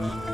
了。